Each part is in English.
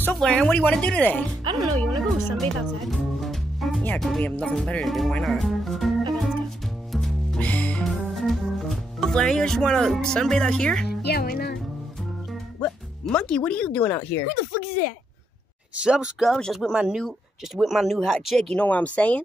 So, Flareon, what do you want to do today? I don't know. You want to go sunbathe outside? Yeah, because we have nothing better to do. Why not? Okay, let's go. Flareon, you just want to sunbathe out here? Yeah, why not? What? Monkey, what are you doing out here? Who the fuck is that? Sub Scubs, just with my new, just with my new hot chick. You know what I'm saying?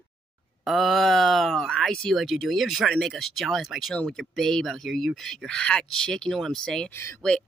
Oh, I see what you're doing. You're just trying to make us jealous by chilling with your babe out here. You, your hot chick. You know what I'm saying? Wait,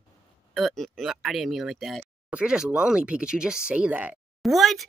uh, I didn't mean it like that. If you're just lonely, Pikachu, just say that. What?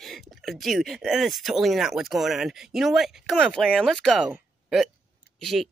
Dude, that is totally not what's going on. You know what? Come on, Flareon, let's go. Uh, she,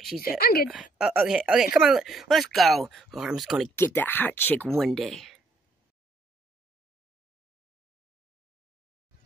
she said. I'm good. Uh, okay, okay, come on, let's go. Or I'm just gonna get that hot chick one day.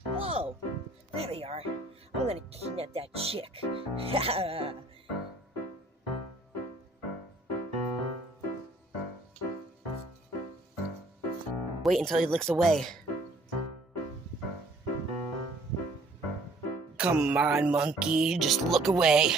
Whoa, there they are. I'm gonna kidnap that chick. Wait until he looks away. Come on, monkey, just look away.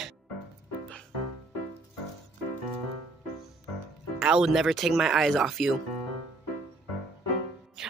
I will never take my eyes off you.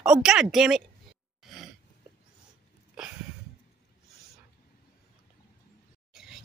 Oh, god damn it!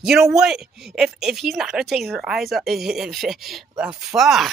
You know what? If if he's not gonna take her eyes off, if, if, uh, fuck.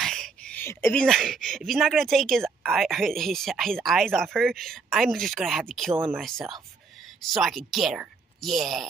If he's not, if he's not gonna take his eye, his his eyes off her, I'm just gonna have to kill him myself, so I could get her. Yeah.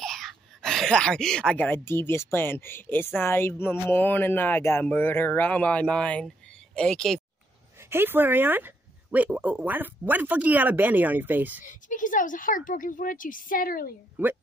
I got a devious plan. It's not even morning. I got murder on my mind. AK. Hey, Flareon. Wait, why the why the fuck you got a band-aid on your face? It's because I was heartbroken for what you said earlier. What?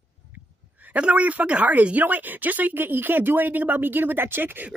That's not where your fucking heart is. You know what? Just so you, can, you can't do anything about me getting with that chick.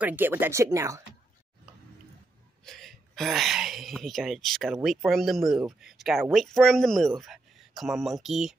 Gonna get with that chick now. you gotta just gotta wait for him to move. Just gotta wait for him to move. Come on, monkey.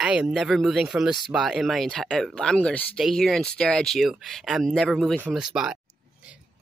I am never moving from the spot in my entire. I'm gonna stay here and stare at you. I'm never moving from the spot.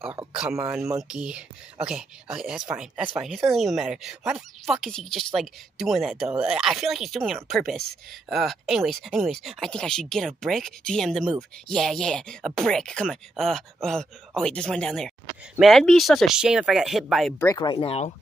Oh, come on, monkey. Okay, okay, that's fine. That's fine. It doesn't even matter. Why the fuck is he just, like, doing that, though? I feel like he's doing it on purpose. Uh, anyways, anyways, I think I should get a brick to get him to move. Yeah, yeah, a brick. Come on. Uh, uh, oh, wait, there's one down there. Man, it'd be such a shame if I got hit by a brick right now.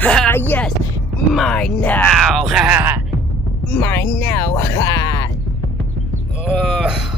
Ha, yes! Mine now! Ha! Mine now! Ha! Ugh.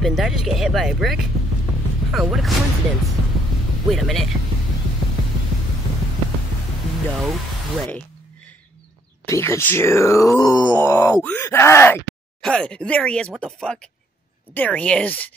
Happened? Did I just get hit by a brick? Huh, what a coincidence. Wait a minute. No way. Pikachu! Oh! Ah! Huh, there he is, what the fuck? There he is!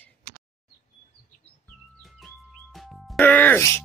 Urgh!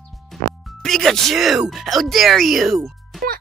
Pikachu! How dare you!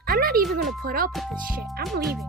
I'm not even gonna put up with this shit. I'm leaving.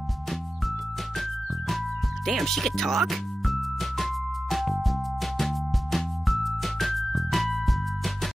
Damn, she could talk?